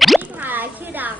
นิทายชื่อดัง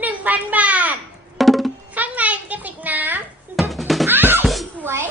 หนึ่งพันบาท ข้างในกระติกน้ำสวย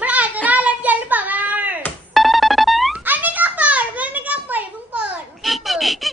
มันอาจจะได้รับเย็นหรือเปล่าอะไอ้ไม่ก็เปิดไม่ไม่ก็เปิดอย่าเพิ่งเปิดไม่ก็เปิด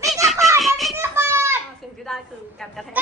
ไม่กล้าเปิด สิ่งที่ได้คือการกระแทก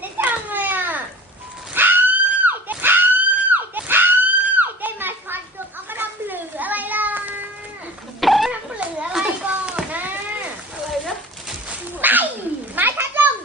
ได้จังเลยอะอ้ยได้อ้ยได้อ้ยได้มาช็อตจนเอามาทำเหลืออะไรล่ะทำเหลืออะไรก่อนนะอะไรนะไม่ไม้ทัดลง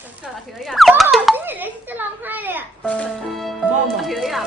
เกิดทีละอย่างโอ้ฉันเห็นแล้วฉันจะร้องไห้เลยอะบ้อมทีละอย่าง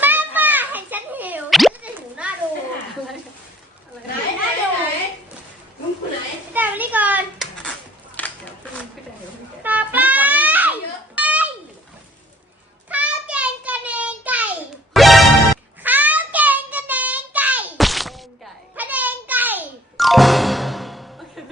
แม่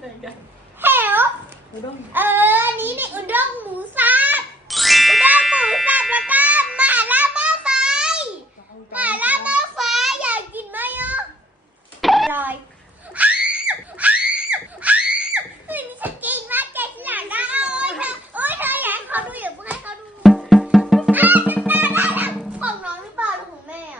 เล่นไก่เหวอุ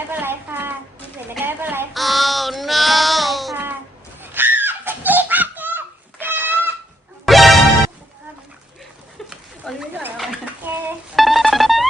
ไม่เสร็จแล้วก็ไม่เป็นไรค่ะไม่เสร็จแล้วก็ไม่เป็นไรค่ะ Oh ไม่ no! เป็นไรค่ะสกีปากแกแกตอนนี้ใหญ่อะไรแก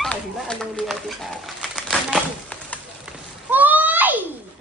ต่อยถึงได้อันเรียวๆสิค่ะไม่โอ้ย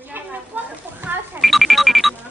ฉันนึกว่ากับข้าวฉันน่ารักนะ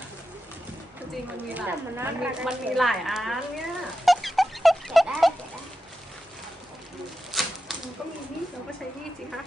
จริงมันมีหลายมันมีมันมีหลายอันเนี่ย แกะได้แกะได้ มันก็มีมีดเราก็ใช้มีดสิคะ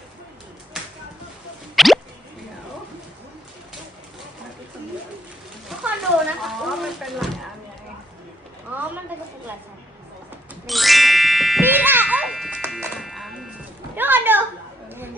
เดี๋ยว ทุกคนดูนะอ๋คะอมันเป็นหลายอันไงอ๋อ มันเป็นกระปุกหลายชั้นนี่นี่แหละเอ้ยอันทุกคนดู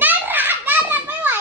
น่ารัก น่ารักไม่ไหว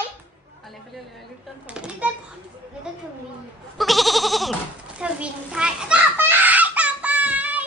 อะไรเขาเรียกอะไรลิตเติ้ลโทลิตเติ้ลลิตเติ้ลทวีทวินไทยอะต่อไป ต่อไป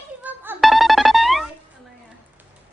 พี่ปุ๊บเอาไปเลยอะไรอะ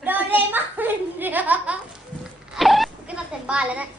โดเรมอนเนี่ยก็ต้องเต็มบ้านแล้วนะ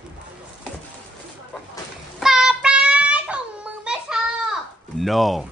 No.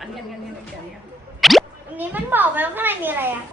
อันนี้อันนี้อันนี้อันนี้อันนี้มันบอกไปว่าข้างในมีอะไรอะ